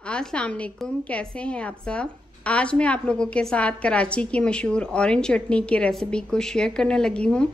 अस्सलाम वालेकुम, कैसे हैं आप सब? आज मैं आप लोगों के साथ कराची की मशहूर ऑरेंज चटनी की रेसिपी को शेयर करने लगी हूँ।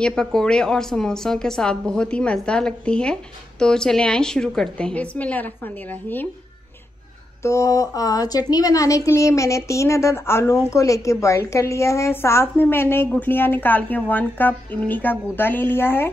ये पकोड़े और समोसों के साथ बहुत ही मज़ेदार लगती है। तो चले आए, शुरू करते हैं। बिस्मिल्लाहिर्रहमानिर्रहीम तो चटनी बनाने के लिए मैंने तीन अदद आलूओं को लेके बॉईल कर लिया है। साथ में मैंने गुठलियाँ निकाल के वन कप इमली का गूदा ले लिया है।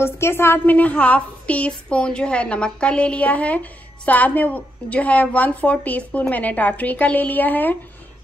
उसके साथ मैंने हाफ़ टी स्पून जो है नमक का ले लिया है। साथ में जो है वन फोर टीस्पून मैंने टाटरी का ले लिया है।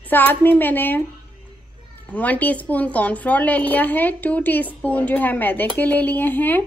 साथ में मैंने वन टीस्पून कॉर्नफ्लोर ले लिया है। टू टीस्पून जो है मैदे के ले लिए हैं।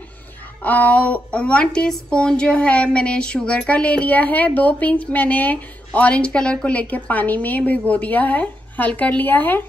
और वन टीस्पून जो है मैंने शुगर का ले लिया है। दो पिंच मैंने ऑरेंज कलर को लेके पानी में भिगो दिया है, हल कर लिया है।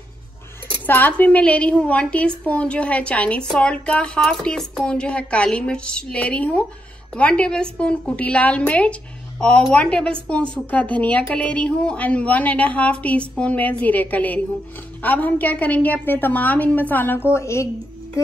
साथ में मैं ले रही हूँ वन टीस्पून जो है चाइनीज़ सॉल्ट का, हाफ़ टी स्पून जो है काली मिर्च ले रही हूँ। वन टेबल स्पून कुटी लाल मिर्च और वन टेबल स्पून सूखा धनिया का ले रही हूँ and one and half teaspoon मैं जीरे का ले रही हूँ। अब हम क्या करेंगे, अपने तमाम इन मसालों को एक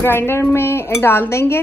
ग्राइंडर में डाल देंगे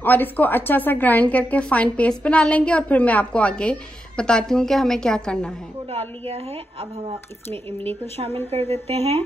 और इसको अच्छा सा ग्राइंड करके फाइन पेस्ट बना लेंगे और फिर मैं आपको आगे बताती हूँ कि हमें क्या करना है। को डाल लिया है। अब हम इसमें इमली को शामिल कर देते हैं।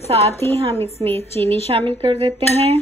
साथ ही हम इसमें चीनी शामिल कर देते हैं।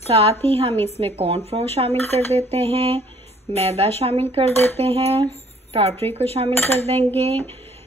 साथ ही हम इसमें कॉर्नफ्लोर शामिल कर देते हैं। मैदा शामिल कर देते हैं, टाटरी को शामिल कर देंगे,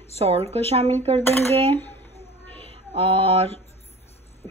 सॉल्ट को शामिल कर देंगे और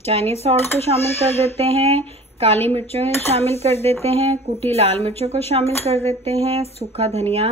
चाइनीज़ सॉल्ट को शामिल कर देते हैं, काली मिर्चों शामिल कर देते हैं, कुटी लाल मिर्चों को शामिल कर देते हैं, सूखा धनिया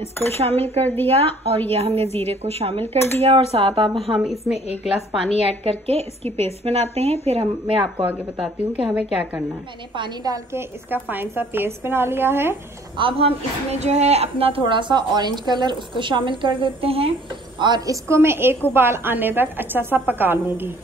इसको शामिल कर दिया और यह हमने ज़ीरे को शामिल कर दिया और साथ अब हम इसमें एक गिलास पानी ऐड करके इसकी पेस्ट बनाते हैं। फिर हम, मैं आपको आगे बताती हूँ कि हमें क्या करना है। मैंने पानी डाल के इसका फाइन सा पेस्ट बना लिया है। अब हम इसमें जो है अपना थोड़ा सा ऑरेंज कलर उसको शामिल कर देते हैं और इसको मैं एक उबाल आने तक अच्छा सा पका लूँगी।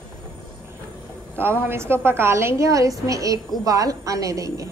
तो अब हम इसको पका लेंगे और इसमें एक उबाल आने देंगे।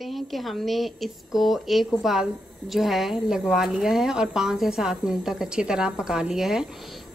देखते हैं कि हमने इसको एक उबाल जो है लगवा लिया है और पाँच से सात मिनट तक अच्छी तरह पका लिया है।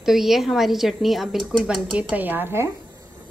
तो ये हमारी चटनी अब बिल्कुल बनके तैयार है।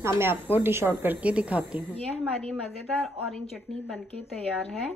अब मैं आपको डिश आउट करके दिखाती हूँ। ये हमारी मज़ेदार ऑरेंज चटनी बनके तैयार है।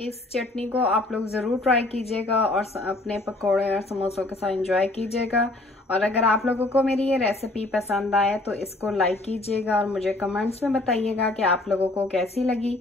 इस चटनी को आप लोग ज़रूर ट्राई कीजिएगा और अपने पकौड़े और समोसों के साथ इंजॉय कीजिएगा। और अगर आप लोगों को मेरी ये रेसिपी पसंद आए तो इसको लाइक कीजिएगा और मुझे कमेंट्स में बताइएगा कि आप लोगों को कैसी लगी।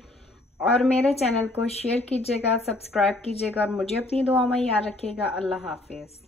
और मेरे चैनल को शेयर कीजिएगा, सब्सक्राइब कीजिएगा और मुझे अपनी दुआ में याद रखिएगा। अल्लाह हाफिज़।